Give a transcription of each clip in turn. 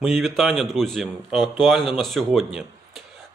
Мої вітання, друзі, актуальне на сьогодні.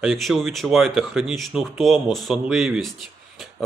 А Якщо ви відчуваєте хронічну втому, сонливість,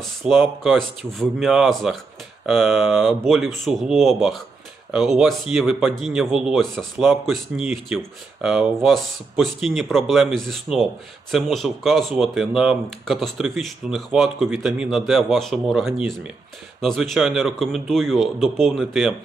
слабкость в м'язах, е, болі в суглобах, у вас є випадіння волосся, слабкость нігтів, е, у вас постійні проблеми зі сном, це може вказувати на катастрофічну нехватку вітаміна Д в вашому організмі. Надзвичайно рекомендую доповнити е,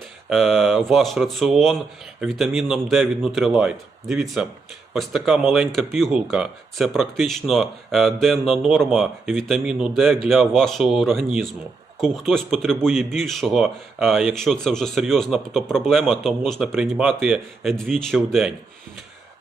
ваш раціон вітаміном Д від Nutrilite. Дивіться, ось така маленька пігулка це практично е, денна норма вітаміну Д для вашого організму. Кому хтось потребує більшого, якщо це вже серйозна проблема, то можна приймати двічі в день.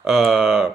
Е,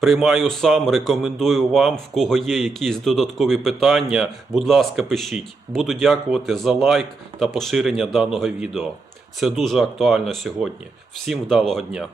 Приймаю сам, рекомендую вам, в кого є якісь додаткові питання, будь ласка, пишіть. Буду дякувати за лайк та поширення даного відео. Це дуже актуально сьогодні. Всім вдалого дня!